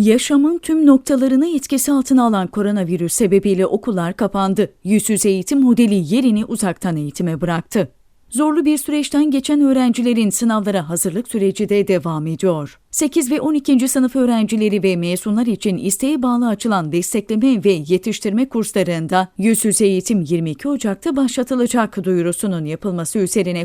Yaşamın tüm noktalarını etkisi altına alan koronavirüs sebebiyle okullar kapandı. Yüz yüze eğitim modeli yerini uzaktan eğitime bıraktı. Zorlu bir süreçten geçen öğrencilerin sınavlara hazırlık süreci de devam ediyor. 8 ve 12. sınıf öğrencileri ve mezunlar için isteğe bağlı açılan destekleme ve yetiştirme kurslarında yüz yüze eğitim 22 Ocak'ta başlatılacak duyurusunun yapılması üzerine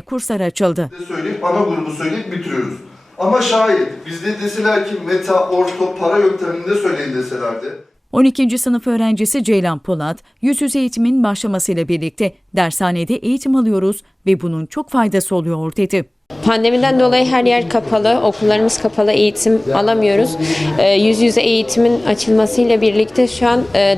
kurslar açıldı. söyleyip ana grubu söyleyip bitiriyoruz. Ama şayet bizde deseler ki meta, orto, para yönteminde söyleyin deselerdi. 12. sınıf öğrencisi Ceylan Polat, yüz yüze eğitimin başlamasıyla birlikte dershanede eğitim alıyoruz ve bunun çok faydası oluyor dedi. Pandemiden dolayı her yer kapalı, okullarımız kapalı, eğitim alamıyoruz. Ee, Yüz yüze eğitimin açılmasıyla birlikte şu an e,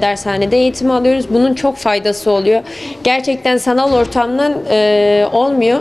dershanede eğitim alıyoruz. Bunun çok faydası oluyor. Gerçekten sanal ortamdan e, olmuyor.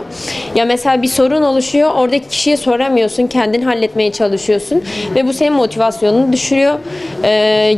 Ya mesela bir sorun oluşuyor, oradaki kişiye soramıyorsun, kendin halletmeye çalışıyorsun ve bu senin motivasyonunu düşürüyor. Ee,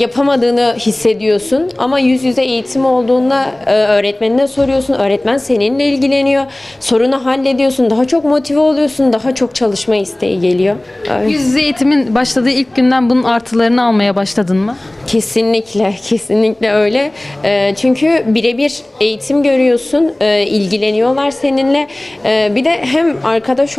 yapamadığını hissediyorsun ama yüz yüze eğitim olduğunda e, öğretmenine soruyorsun, öğretmen seninle ilgileniyor, sorunu hallediyorsun, daha çok motive oluyorsun, daha çok çalışma isteği geliyor. Öyle. Yüz yüze eğitimin başladığı ilk günden bunun artılarını almaya başladın mı? Kesinlikle, kesinlikle öyle. Ee, çünkü birebir eğitim görüyorsun, e, ilgileniyorlar seninle. Ee, bir de hem arkadaş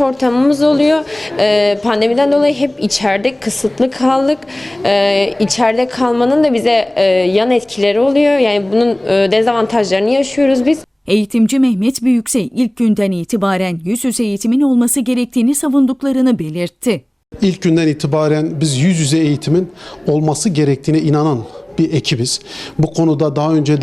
ortamımız oluyor. Ee, pandemiden dolayı hep içeride kısıtlı kaldık. Ee, içeride kalmanın da bize e, yan etkileri oluyor. Yani bunun e, dezavantajlarını yaşıyoruz biz. Eğitimci Mehmet Büyüksey ilk günden itibaren yüz yüze eğitimin olması gerektiğini savunduklarını belirtti. İlk günden itibaren biz yüz yüze eğitimin olması gerektiğine inanan bir ekibiz. Bu konuda daha önce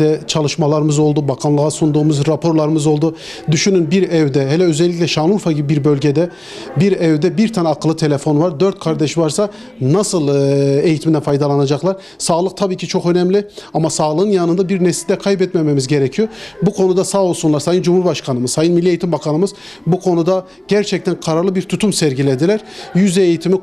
de çalışmalarımız oldu, bakanlığa sunduğumuz raporlarımız oldu. Düşünün bir evde, hele özellikle Şanlıurfa gibi bir bölgede bir evde bir tane akıllı telefon var, dört kardeş varsa nasıl e, eğitiminden faydalanacaklar? Sağlık tabii ki çok önemli ama sağlığın yanında bir nesli de kaybetmememiz gerekiyor. Bu konuda sağ olsunlar Sayın Cumhurbaşkanımız, Sayın Milli Eğitim Bakanımız bu konuda gerçekten kararlı bir tutum sergilediler. Yüz eğitimi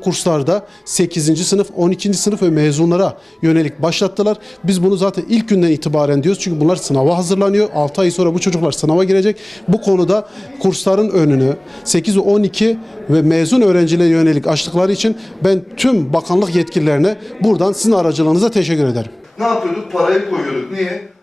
kurslarda 8. sınıf, 12. sınıf ve mezunlara yönelik başlattılar. Biz bunu zaten ilk günden itibaren diyoruz. Çünkü bunlar sınava hazırlanıyor. 6 ay sonra bu çocuklar sınava girecek. Bu konuda kursların önünü 8 ve 12 ve mezun öğrencilere yönelik açtıkları için ben tüm bakanlık yetkililerine buradan sizin aracılığınıza teşekkür ederim. Ne yapıyorduk? Parayı koyuyorduk. Niye?